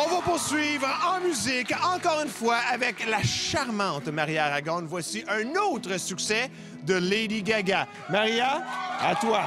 On va poursuivre en musique, encore une fois, avec la charmante Maria Aragon. Voici un autre succès de Lady Gaga. Maria, à toi.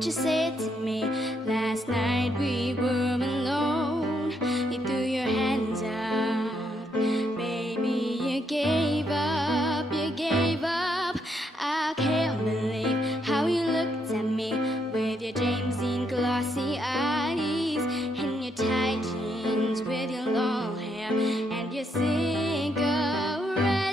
What you said to me last night. We were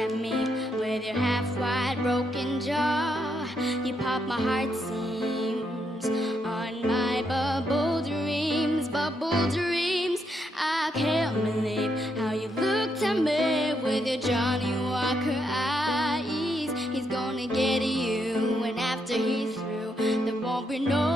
at me with your half wide broken jaw. You pop my heart seams on my bubble dreams, bubble dreams. I can't believe how you looked at me with your Johnny Walker eyes. He's gonna get you, and after he's through, there won't be no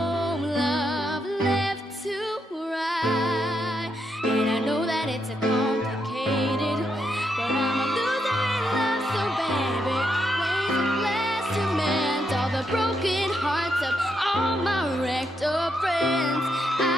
broken hearts of all my wrecked up friends. I'll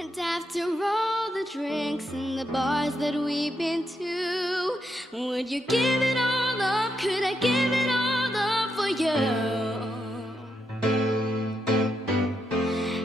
And after all the drinks and the bars that we've been to, would you give it all up? Could I give it all up for you?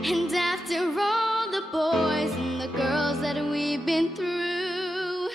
And after all the boys and the girls that we've been through,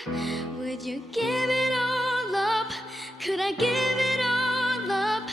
would you give it all up? Could I give it all up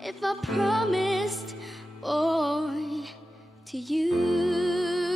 if I promised, boy, to you?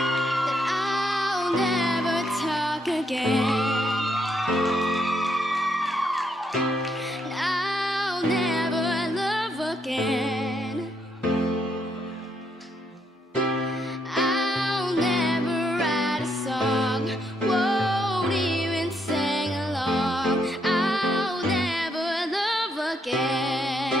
Again.